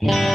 Tražimo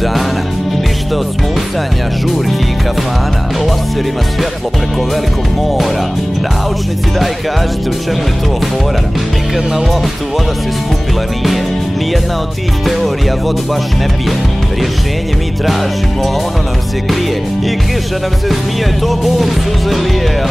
dana. Ništa od smucanja, žurki i kafana. Laserima svjetlo preko velikog mora. Naučnici daj kažite u čemu je to fora. Nikad na loptu voda se skupila nije. Nijedna od tih teorija vodu baš ne pije. Rješenje mi tražimo, a ono nam se krije. I kiša nam se smije, to Bog suze lije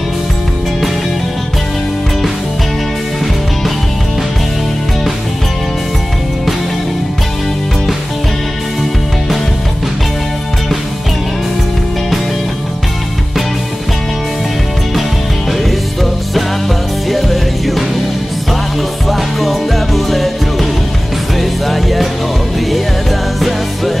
jedan za sve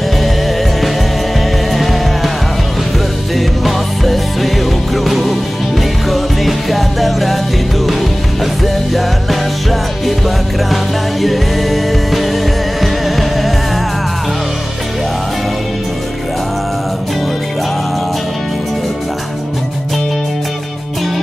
Vrtimo se svi u krug Niko nikada vrati dug A zemlja naša ipak rana je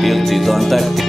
Built it on tactic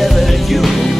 ever you